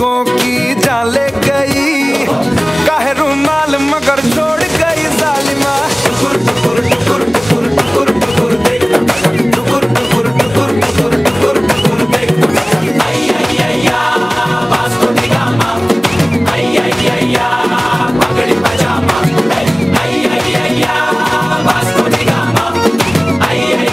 loco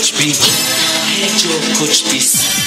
I be. Head your could be.